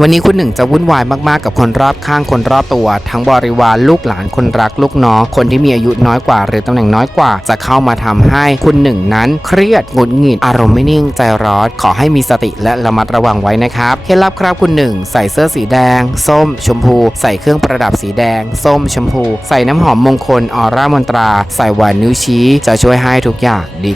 วันนี้คุณหนึ่งจะวุ่นวายมากๆกับคนรอบข้างคนรอบตัว ทั้งบริวารลูกหลานคนรักลูกน้องคนที่มีอายุน้อยกว่า หรือตำแหน่งน้อยกว่า จะเข้ามาทำให้คุณหนึ่งนั้นเครียดหงุดหงิดอารมณ์ไม่นิ่งใจร้อนขอให้มีสติและระมัดระวังไว้นะครับเคล็ดลับครับคุณหนึ่งใส่เสื้อสีแดง ส้ม ชมพู ใส่เครื่องประดับสีแดง ส้มชมพู ใส่น้ำหอมมงคลออร่ามนตรา ใส่หวนนิ้วชี้ จะช่วยให้ทุกอย่างดี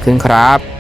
ขึ้นครับ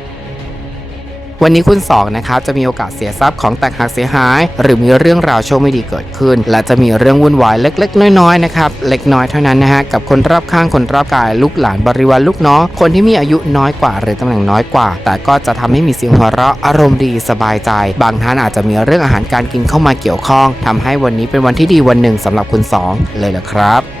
วันนี้คุณสองนะครับจะมีโอกาสเสียทรัพย์ของแตกหักเสียหาย หรือมีเรื่องราวโชคไม่ดีเกิดขึ้น และจะมีเรื่องวุ่นวายเล็ก ๆ น้อยๆนะครับเล็กน้อยเท่านั้นนะฮะกับคนรอบข้างคนรอบกายลูกหลานบริวารลูกน้องคนที่มีอายุน้อยกว่า หรือตำแหน่งน้อยกว่า แต่ก็จะทำให้มีเสียงหัวเราะอารมณ์ดีสบายใจ บางท่านอาจจะมีเรื่องอาหารการกินเข้ามาเกี่ยวข้องทำให้วันนี้เป็นวันที่ดีวันหนึ่งสำหรับคุณสองเลยละครับ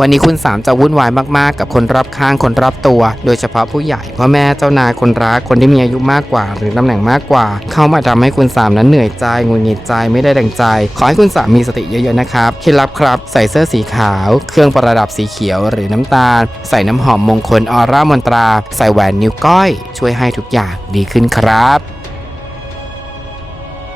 วันนี้คุณสามจะวุ่นวายมากๆ กับคนรอบข้างคนรอบตัว โดยเฉพาะผู้ใหญ่พ่อแม่เจ้านายคนรักคนที่มีอายุมากกว่า หรือตำแหน่งมากกว่า เข้ามาทำให้คุณสามนั้นเหนื่อยใจงุดหงิดใจไม่ได้ดังใจ ขอให้คุณสามมีสติเยอะๆนะครับเคล็ดลับครับ ใส่เสื้อสีขาว เครื่องประดับสีเขียวหรือน้ำตาล ใส่น้ำหอมมงคลออร่ามนตรา ใส่แหวนนิ้วก้อย ช่วยให้ทุกอย่างดีขึ้นครับ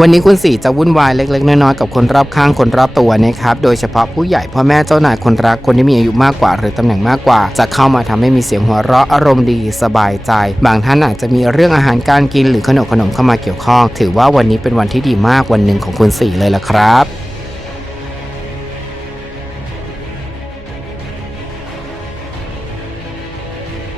วันนี้คุณสี่จะวุ่นวายเล็กๆ น้อยๆกับคนรอบข้างคนรอบตัวนะครับ โดยเฉพาะผู้ใหญ่พ่อแม่เจ้านายคนรักคนที่มีอายุมากกว่า หรือตำแหน่งมากกว่า จะเข้ามาทำให้มีเสียงหัวเราะอารมณ์ดีสบายใจ บางท่านอาจจะมีเรื่องอาหารการกินหรือขนมขนมเข้ามาเกี่ยวข้อง ถือว่าวันนี้เป็นวันที่ดีมากวันหนึ่งของคุณสี่เลยละครับ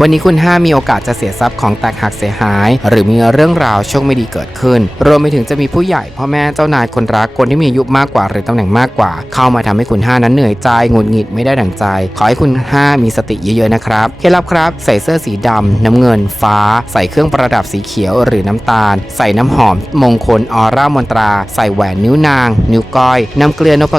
วันนี้คุณ5มีโอกาสจะเสียทรัพย์ของแตกหักเสียหาย หรือมีเรื่องราวโชคไม่ดีเกิดขึ้น รวมไปถึงจะมีผู้ใหญ่พ่อแม่เจ้านายคนรักคนที่มีอายุมากกว่า หรือตำแหน่งมากกว่า เข้ามาทำให้คุณ5นั้นเหนื่อยใจหงุดหงิดไม่ได้ดั่งใจ ขอให้คุณ5มีสติเยอะๆนะครับเคล็ดลับครับ ใส่เสื้อสีดำน้ำเงิน ฟ้า ใส่เครื่องประดับสีเขียวหรือน้ำตาล ใส่น้ำหอม มงคลออร่ามนตรา ใส่แหวนนิ้วนาง นิ้วก้อยนำเกลือนพ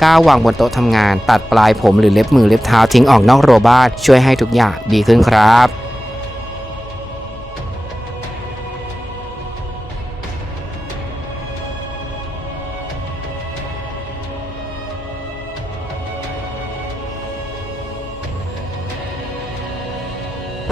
เก้าวางบนโต๊ะทำงาน ตัดปลายผมหรือเล็บมือเล็บเท้าทิ้งออกนอกโรบ้านช่วยให้ทุกอย่างดีขึ้นครับ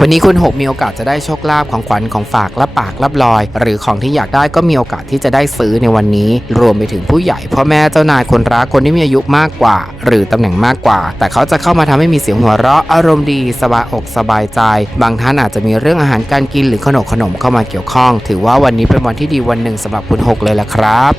วันนี้คุณ6มีโอกาสจะได้โชคลาภของขวัญของฝากรับปากรับลอย หรือของที่อยากได้ก็มีโอกาสที่จะได้ซื้อในวันนี้ รวมไปถึงผู้ใหญ่พ่อแม่เจ้านายคนรักคนที่มีอายุมากกว่า หรือตำแหน่งมากกว่า แต่เขาจะเข้ามาทำให้มีเสียงหัวเราะอารมณ์ดีสบายอกสบายใจ บางท่านอาจจะมีเรื่องอาหารการกินหรือขนมขนมเข้ามาเกี่ยวข้อง ถือว่าวันนี้เป็นวันที่ดีวันหนึ่งสำหรับคุณ6เลยละครับ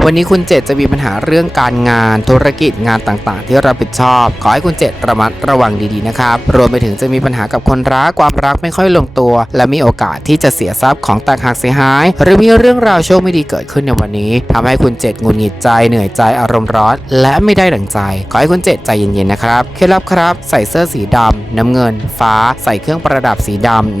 วันนี้คุณเจตจะมีปัญหาเรื่องการงานธุรกิจงานต่างๆ ที่รับผิดชอบ ขอให้คุณเจตระมัดระวังดีๆนะครับ รวมไปถึงจะมีปัญหากับคนรักความรักไม่ค่อยลงตัว และมีโอกาสที่จะเสียทรัพย์ของแตกหักเสียหาย หรือมีเรื่องราวโชคไม่ดีเกิดขึ้นในวันนี้ทำให้คุณเจตงุดหงิดใจเหนื่อยใจอารมณ์ร้อน และไม่ได้ดังใจ ขอให้คุณเจตใจเย็นๆนะครับเคล็ดลับครับใส่เสื้อสีดำน้ำเงิน ฟ้า ใส่เครื่องประดับสีดำ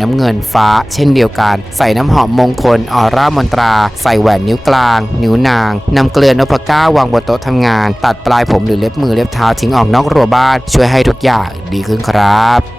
น้ำเงินฟ้า เช่นเดียวกัน ใส่น้ำหอมมงคลออร่ามนตรา ใส่แหวนนิ้วกลาง นิ้วนางนำเกลือนพเก้าวางบนโต๊ะทำงาน ตัดปลายผมหรือเล็บมือเล็บเท้าทิ้งออกนอกรั้วบ้านช่วยให้ทุกอย่างดีขึ้นครับ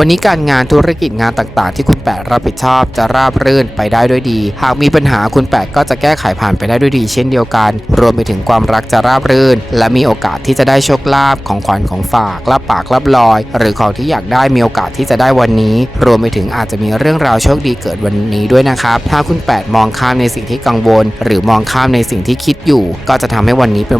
วันนี้การงานธุรกิจงานต่างๆ ที่คุณแปดรับผิดชอบจะราบรื่นไปได้ด้วยดี หากมีปัญหาคุณแปดก็จะแก้ไขผ่านไปได้ด้วยดี เช่นเดียวกัน รวมไปถึงความรักจะราบรื่น และมีโอกาสที่จะได้โชคลาภของขวัญของฝากรับปากรับลอย หรือของที่อยากได้มีโอกาสที่จะได้วันนี้ รวมไปถึงอาจจะมีเรื่องราวโชคดีเกิดวันนี้ด้วยนะครับถ้าคุณแปดมองข้ามในสิ่งที่กังวล หรือมองข้ามในสิ่งที่คิดอยู่ ก็จะทำให้วันนี้เป็น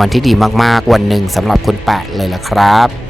วันที่ดีมากๆ วันหนึ่งสำหรับคุณแปดเลยละครับ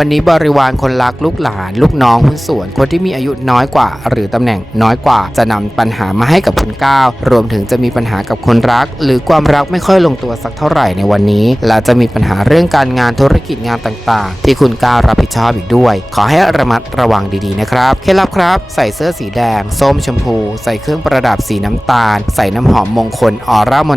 วันนี้บริวารคนรักลูกหลาน ลูกน้องหุ้นส่วนคนที่มีอายุน้อยกว่า หรือตำแหน่งน้อยกว่า จะนำปัญหามาให้กับคุณก้าวรวมถึงจะมีปัญหากับคนรัก หรือความรักไม่ค่อยลงตัวสักเท่าไหร่ในวันนี้ และจะมีปัญหาเรื่องการงานธุรกิจงานต่างๆ ที่คุณก้าวรับผิดชอบอีกด้วย ขอให้ระมัดระวังดีๆนะครับเคล็ดลับครับใส่เสื้อสีแดง ส้มชมพู ใส่เครื่องประดับสีน้ำตาล ใส่น้ำหอมมงคลออร่าม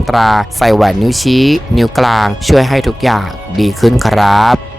นตรา ใส่แหวนนิ้วชี้ นิ้วกลาง ช่วยให้ทุกอย่างดีขึ้นครับ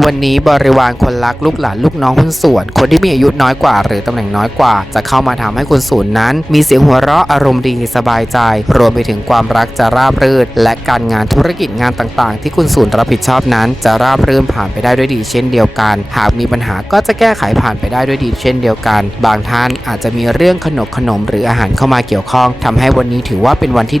วันนี้บริวารคนรักลูกหลานลูกน้องหุ้นส่วน คนที่มีอายุน้อยกว่า หรือตำแหน่งน้อยกว่า จะเข้ามาทำให้คุณศูนย์นั้น มีเสียงหัวเราะอารมณ์ดีสบายใจ รวมไปถึงความรักจะราบรื่น และการงานธุรกิจงานต่างๆ ที่คุณศูนย์รับผิดชอบนั้น จะราบรื่นผ่านไปได้ด้วยดีเช่นเดียวกัน หากมีปัญหาก็จะแก้ไขผ่านไปได้ด้วยดีเช่นเดียวกัน บางท่านอาจจะมีเรื่องขนบขนมหรืออาหารเข้ามาเกี่ยวข้องทำให้วันนี้ถือว่าเป็นวันที่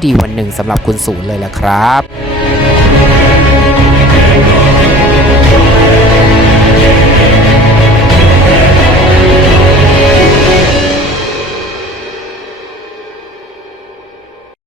ดีวันหนึ่งสำหรับคุณศูนย์เลยละครับ